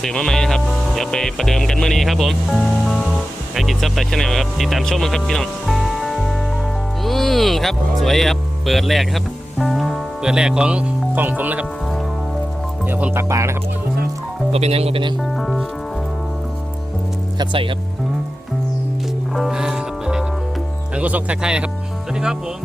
ซื้อมาไหมนะครับ เดี๋ยวไปประเดิมกันเมื่อนี้ครับผมงานกินซับแต่ชแนลครับติดตามชมกันครับพี่น้อง อืมครับสวยครับ เปิดแรกครับ เปิดแรกของของผมนะครับ เดี๋ยวผมตักปลานะครับก็เป็นยังก็เป็นยังคัดใส่ครับอ่าครับเปิดแรกครับทางกุศลทักทายนะครับ สวัสดีครับผม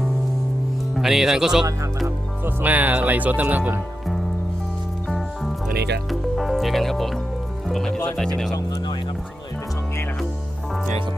อันนี้ทางกุศลนะครับสดๆมาไล่สดนำนะครับผมอันนี้ก็ เจอกันครับผมผมมาที่สไตล์ชาแนลคช่รัอบงน้อยๆครับช่องเอ่ยเป็นช่องไงนะครับยังครับ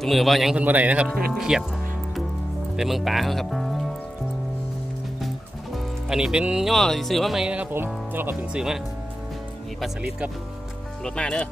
จมือว่าหยังเพิ่นบ่ได้นะครับ เครียดเป็นเมืองป่าเขาครับ อันนี้เป็นย่อซื้อมาใหม่นะครับ ผมย่อกับถึงซื้อมานี่ปลาสลิดกับรถมาเด้อ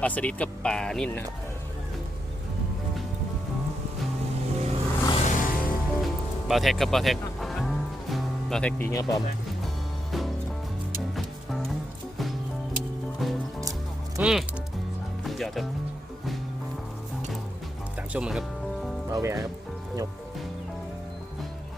ปลาสลิดกับปลานิ่นนะครับบาเทคกับบาเทคบาเทคตีเงี้ยปลอม อืมสุดยอดครับตามชมมันครับเบาแหวครับยก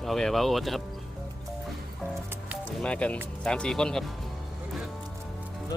เบาแหวเบาโอ๊ตนะครับนี่มากันสามสี่คนครับ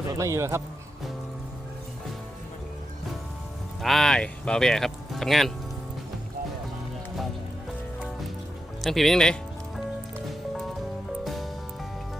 รถไม่เยอะครับตายเบาแหวครับทำงานทั้งผีเป็นยังไง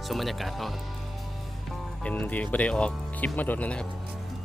ชมบรรยากาศเขาครับเป็นที่ประเดี๋ยวออกคลิปมาโดนนะครับ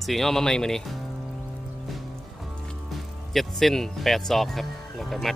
สื่อย่อมาใหม่มือนี้เจ็ดเส้นแปดศอกครับแล้วก็มัด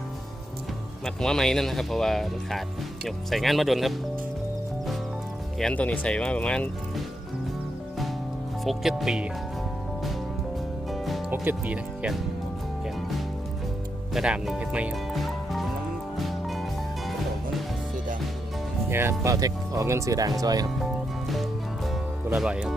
มัดหัวไม้นั่นนะครับ เพราะว่ามันขาดยกใส่งานมาโดนครับแขนตัวนี้ใส่มาประมาณหกเจ็ดปีหกเจ็ดปีนะแขนแขนกระดามหนึ่งเฮ็ดไหมครับสีดเนี่ยครับก็เทคออกเงินสื่อด่างซอยครับตัวละร้อยครับ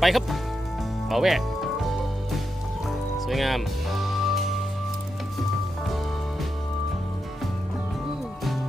ไปครับเอาแวะสวยงาม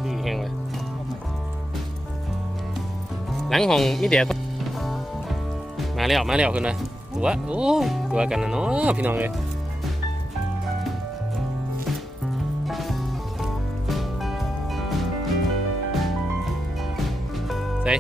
ดีแห้งเลยหลังห้องมีแดดมาแล้วมาแล้วคุณนะตัวโอ้ยตัวกันนะเนาะพี่น้องเลยใส่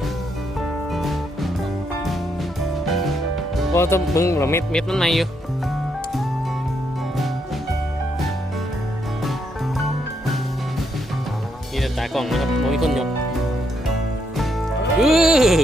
ก็ต้องมึงเราเม็ดเม็ดมันในอยู่มีแต่ตากล้องนะครับโอ้ยคนยกอือ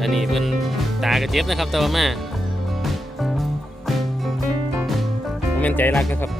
อันนี้เพิ่นตากระเจ็บนะครับแต่ว่ามาผมเป็นใจรักนะครับ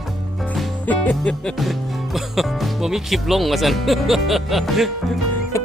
บ่มีคลิปลงมาสัน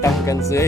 ตำกันซื้อ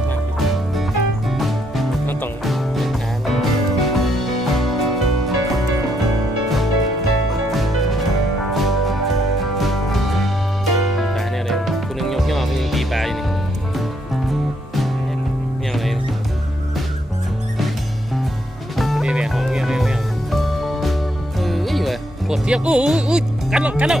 ยวดเทียบอู้อู้อู้กันแล้วกันแล้ว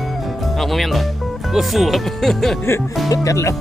เอาโมเมนต์ต่อโอ้ยฟูครับกันแล้ว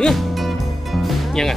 อื้อยังไง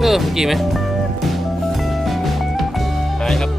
เออเมื่อกี้ไหมไปครับ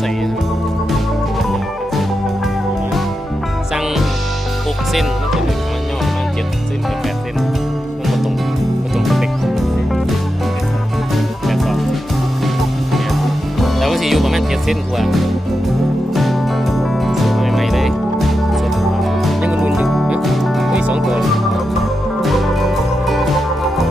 ใส่ เส้นมันจะเป็นประมาณย่อประมาณเจ็ดเส้นกับแปดเส้นมันมาตรงมาตรงสเปกแปดสองเนี่ยแล้วก็สิอยู่ประมาณเจ็ดเส้นกว่า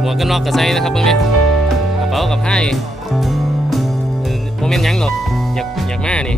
หัวกกันนอกกับไซนะครับเบิ่งเลยกระเป๋ากับไพ่โมเมนต์ยังหรอกอยากอยากมานี่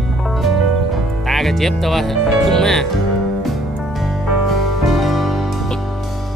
ตากระเจ็บแต่ว่าคุ้มมาก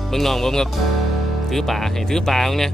เบิ่งน้องผมครับถือป่าให้ถือป่าเนี่ย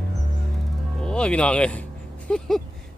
โอ้ยพี่น้องเลย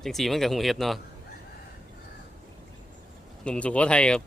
จังสีมันกับหูเห็ดเนาะหนุ่มสุโขทัยครับ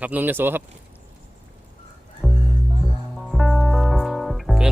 ครับนุ่มยโสครับ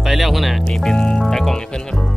ไปแล้วขนาดนี่เป็นตากล้องให้เพื่อนครับ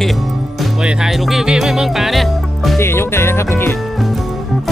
พี่บริไทยลูกพี่พี่ไม่เมืองป่าเนี่ยเจยกเลยนะครับเมื่อกี้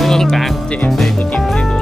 เมืองป่าเจเจกูกินไม่ได้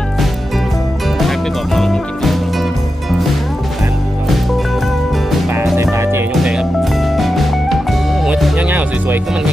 ผมทักไปบอกน้องกูกินกันป่าใส่ป่าเจยกเลยครับหัวเงาๆสวยๆก็มัน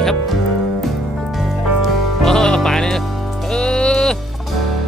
นี่ครับเออเอาปลาเนี่ยเออ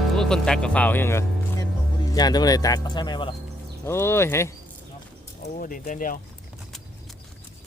โอ้ยคนตักกับฝ่าวยังไงย่านจะไม่ได้ตักเอาใช่ไหมวะล่ะโอ้ยเฮ้ยโอ้ดินเต้นเดียว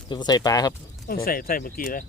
ดูใส่ปลาครับต้องใส่ใส่เมื่อกี้เลย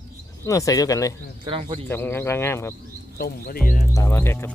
เมื่อใส่เดียวกันเลยกำลังพอดีกับงางงามครับต้มพอดีเลยปลาปลาแพกครับ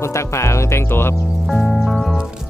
คนตักปลามันแต่งตัวครับ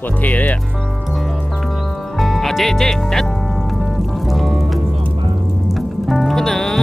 ปวดเทเลยอะเอาเจ๊เจ๊จัดก็นะ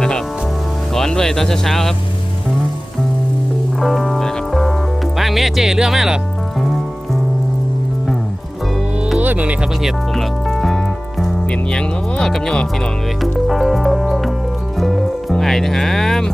นะครับถอนด้วยตอนเช้าๆครับนะครับบ้างเมียเจเรือแม่เหรอโอ้ยมึงนี่ครับมันเห็ดผมเหรอเนียนยังเนาะกับย่อพี่น้องเลยไอ้นะฮาม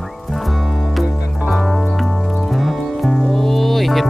โอ้ยเห็ด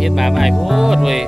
เห็ดบาปไอ้โคตรเว้ย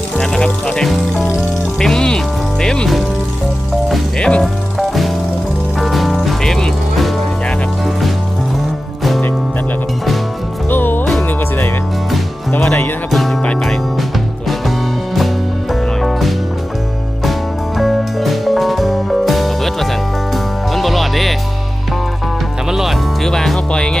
ถือว่าเขาปล่อยไง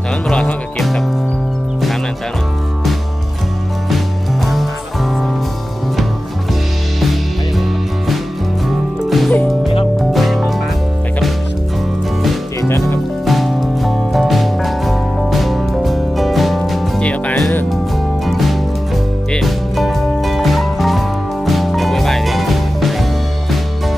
แต่มันบ่รอดเขาก็เก็บครับ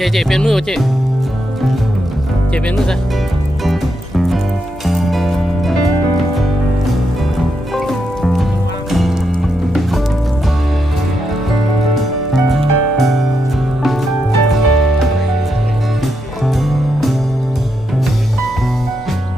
เจเจเปลี่ยนมือเจเจเปลี่ยนมือซะ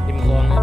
ริมคลองนะ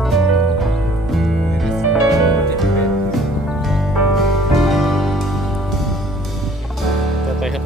ต่อไปครับ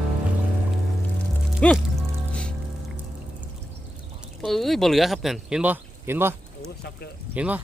อื้อเอ้ยบ่เหลือครับนั่นเห็นบ่เห็นบ่โอ้ซักเกอร์เห็นบ่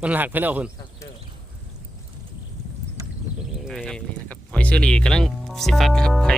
มันหลากไปแล้วคุณซักเกอร์นี่นะครับหอยเชอรี่กำลังสิฟักนะครับใคร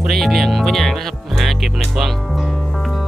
ผู้ใดอยากเลี้ยงบ่ยากนะครับมาหาเก็บในคลอง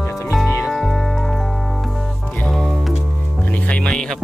อยากจะมีทีนะเนี่ยอันนี้ไข่ไหมครับ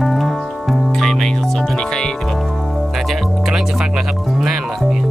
ไข่ไหมสดๆอันนี้ไข่ที่แบบน่าจะกำลังจะฟักแล้วครับน่านละเนี่ย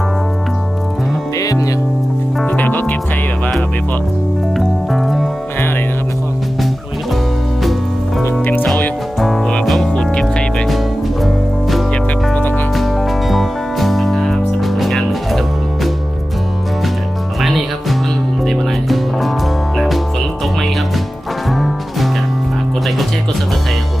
Kok 差异